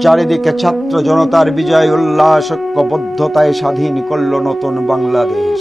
চারিদিকে ছাত্র জনতার বিজয় উল্লাস ঐক্যবদ্ধতায় স্বাধীন করল নতুন বাংলাদেশ।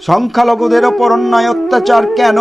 সংখ্যালঘুদের ওপর অন্যায় অত্যাচার কেন?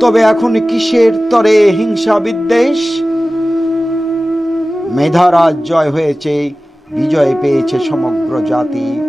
তবে এখন কিসের তরে হিংসা বিদ্বেষ? মেধারাজ জয় হয়েছে, বিজয় পেয়েছে সমগ্র জাতি।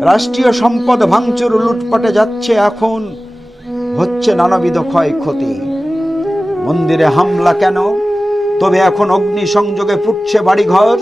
রাষ্ট্রীয় সম্পদ ভাঙচুর লুটপাটে যাচ্ছে এখন, হচ্ছে নানাবিধ ক্ষয়ক্ষতি। মন্দিরে হামলা কেন? তবে এখন অগ্নি সংযোগে ফুটছে বাড়িঘর।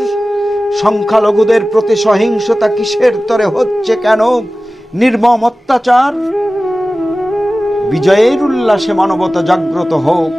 সংখ্যালঘুদের প্রতি সহিংসতা কিসের তরে হচ্ছে কেন? নির্মম অত্যাচার। বিজয়ের উল্লাসে মানবতা জাগ্রত হোক,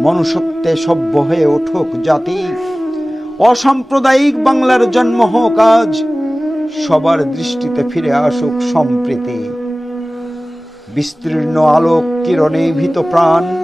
মনুষ্যত্বে সভ্য হয়ে উঠুক জাতি। অসাম্প্রদায়িক বাংলার জন্ম হোক আজ, সবার দৃষ্টিতে ফিরে আসুক সম্প্রীতি। বিস্তীর্ণ আলোক কিরণে ভীত প্রাণ।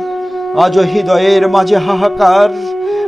আজও হৃদয়ের মাঝে হাহাকার।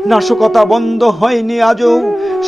নাশকতা বন্ধ হয়নি, আজও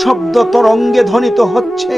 শব্দ তরঙ্গে ধ্বনিত হচ্ছে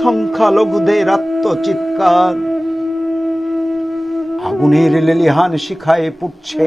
সংখ্যালঘুদের আত্মচিৎকার। আগুনের লেলিহান শিখায় পুড়ছে,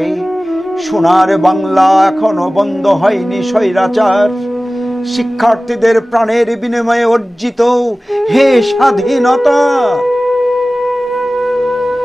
সোনার বাংলা এখনও বন্ধ হয়নি স্বৈরাচার। শিক্ষার্থীদের প্রাণের বিনিময়ে অর্জিত হে স্বাধীনতা,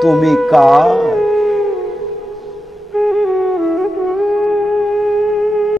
তুমি কার?